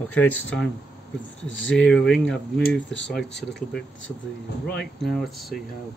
Okay, it's time with zeroing. I've moved the sights a little bit to the right now. Let's see how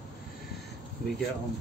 we get on.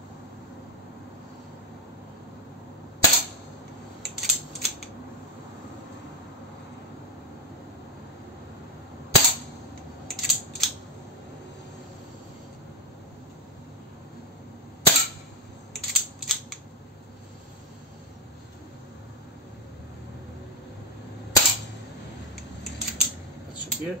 Should.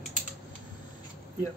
Yep,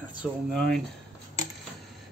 that's all nine.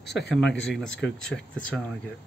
Second magazine, let's go check the target.